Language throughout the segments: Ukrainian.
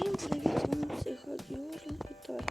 Всім привіт, з вами психогеолог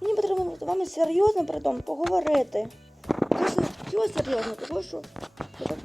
Мені потрібно з вами серйозно при тому поговорити. Чого серйозно? Того що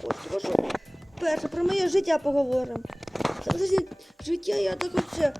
того, що перше про моє життя поговоримо. За життя я так оце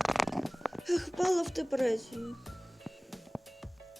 впала в депресію.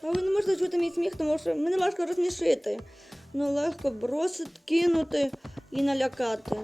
А ви не можете чути мій сміх, тому що мене важко розсмішити. Ну легко бросити, кинути і налякати.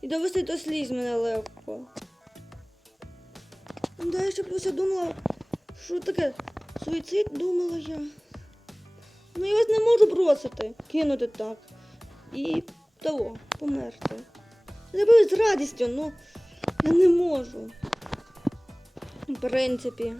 І довести до сліз мене легко. Да, я ще просто думала, що таке суїцид думала я. Ну я вас не можу бросити, кинути так. І того, померти. Я би з радістю, ну я не можу. В принципі.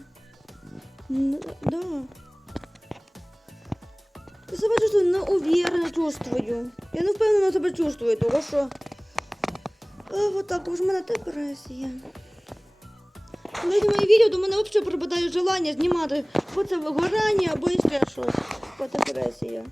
Ну, да. Я себе чувствую неуверенно чувствую. Я не впевнена себе чувствую, тому що. А, вот так, уж в мене депресія. Коли моє відео, до мене взагалі пропадає желання знімати або це вигорання, або ще щось. Або депресія.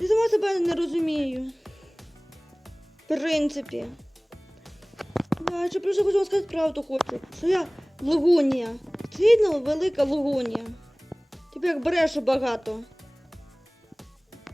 Я сама себе не розумію. В принципі. Да, ще просто хочу сказати правду хочу, що я лугунія. Сильно велика лугунія. Типу як брешу багато.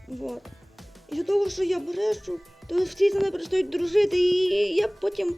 Вот. І за того, що я брешу, то всі за мною перестають дружити, і я потім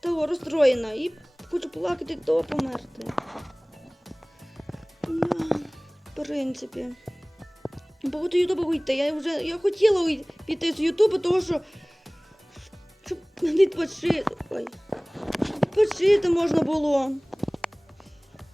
того розстроєна. І хочу плакати то померти. Да, в принципі. Багато Ютуба вийти. Я вже я хотіла піти з Ютуба, тому що щоб відпочити. Ой. Відпочити можна було.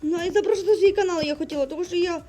Ну, і запрошувати на свій канал я хотіла, тому що я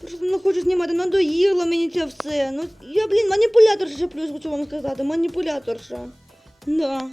просто не хочу знімати, надоїло мені це все. Ну, я, блін, маніпуляторша плюс хочу вам сказати, маніпуляторша. Да,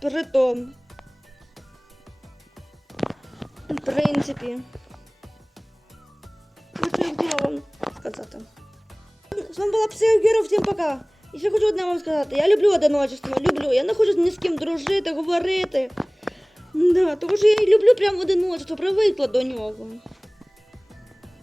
притом. В принципі. Ну, сказати. З вами була Психогера, всім пока. І ще хочу одне вам сказати. Я люблю одиночество, люблю. Я не хочу ні з ким дружити, говорити. Да, тому що я люблю прямо одиночество, привикла до нього.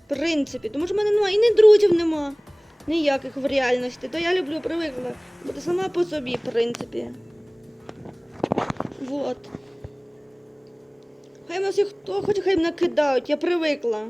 В принципі, тому що в мене немає і ні друзів нема. Ніяких в реальності. То я люблю привикла бути сама по собі, в принципі. Вот. Хай нас їх хто хоче, хай мене кидають, я привикла.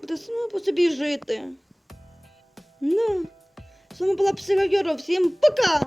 Буде сама по собі жити. Ну, з вами була Психогеро. всім пока!